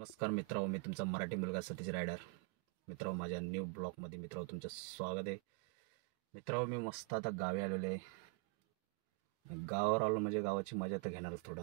नमस्कार मित्रांनो मी तुमचा मराठी मुलगा सतीश रायडर. मित्रांनो माझ्या न्यू ब्लॉगमध्ये मित्रांनो तुमचं स्वागत आहे. मित्रांनो मी मस्त आता गावी आलेलो आहे. गावावर आलो म्हणजे गावाची मजा तर घेणारच थोडं.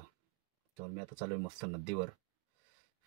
तर मी आता चालू आहे मस्त नदीवर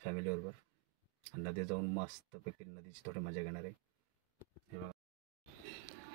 फॅमिलीबरोबर नदी जाऊन मस्तपैकी नदीची थोडी मजा घेणार आहे. हे बघा.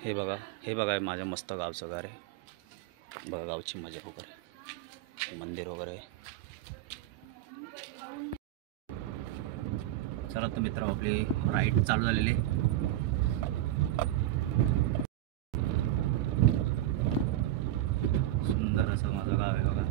हे बघा हे बघा माझ्या मस्त गावचं घर आहे. बघा गावची मजा वगैरे. मंदिर वगैरे. तर मित्र आपली राईड चालू झालेली आहे. सुंदर असं माझं गाव आहे बघा.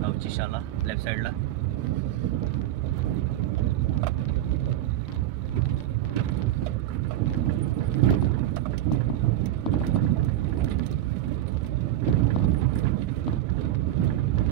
गावची शाला लेफ्ट साईडला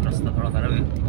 रस्ता थोडा खराब आहे.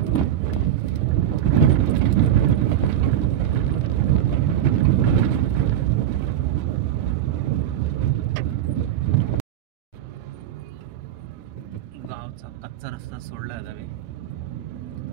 गावचा कच्चा रस्ता सोडला आता मी.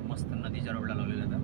मस्त नदीच्या रोडला लावलेला आता.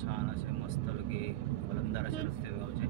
छान असे मस्त लगे बलंदार असे रस्ते गावचे.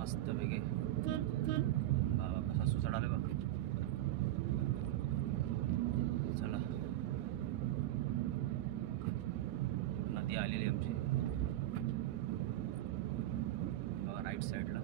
मस्त वेगे बाबा कसा सुसाड आले बघ. चला. नदी आलेली आमची. बाबा राईट साईडला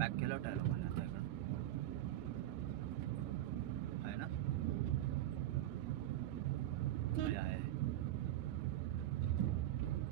पॅक केलं होतं लोकांनी आता इकडं. आहे ना? आहे आहे.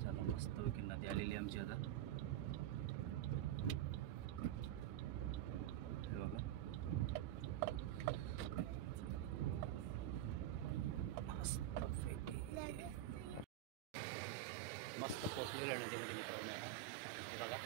चला मस्तपैकी नदी आलेली आहे आमची आता. मस्त पोचलेलं नदीमध्ये मित्रांनो. बघा.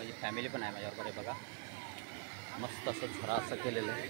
माझी फॅमिली पण आहे माझ्याबरोबर हे बघा. मस्त असं झरा असं केलेलं आहे.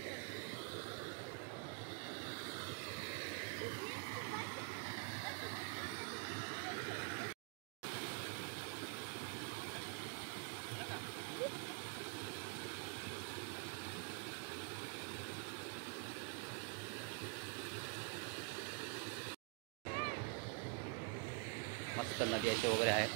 मस्त नदी अशी वगैरे आहे.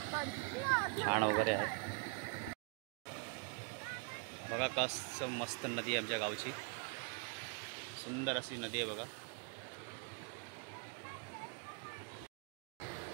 छान वगैरे आहे. बघा कसं मस्त नदी आहे आमच्या गावची. सुंदर अशी नदी आहे बघा.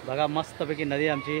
बघा मस्तपैकी नदी आहे आमची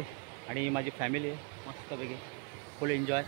आणि माझी फॅमिली आहे. मस्तपैकी फुल एन्जॉय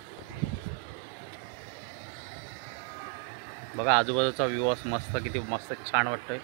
बघा आजूबाजूचा व्ह्यू मस्त किती मस्त छान वाटतोय.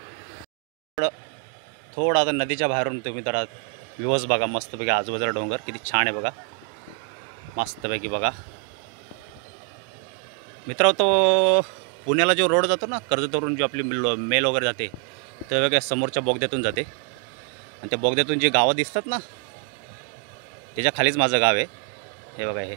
थोडं थोडं आता नदीच्या बाहेरून तुम्ही तर व्ह्यूज बघा मस्तपैकी आजूबाजूला डोंगर किती छान आहे बघा. मस्तपैकी बघा. मित्र तो पुण्याला जो रोड जातो ना कर्जतवरून जो आपली मेल वगैरे जाते तर वेगळ्या समोरच्या बोगद्यातून जाते. आणि त्या बोगद्यातून जी गावं दिसतात ना त्याच्या खालीच माझं गाव आहे. हे बघा हे.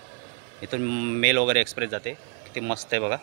इथून मेल वगैरे एक्सप्रेस जाते. किती मस्त आहे बघा.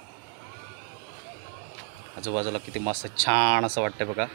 आजूबाजूला किती मस्त छान असं वाटतं बघा.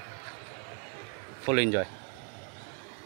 फुल एन्जॉय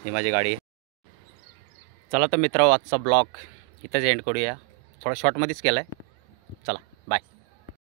ही माझी गाडी आहे. चला तर मित्र आजचा ब्लॉग इथंच एंड करूया. थोडा शॉर्टमध्येच केला आहे Bye.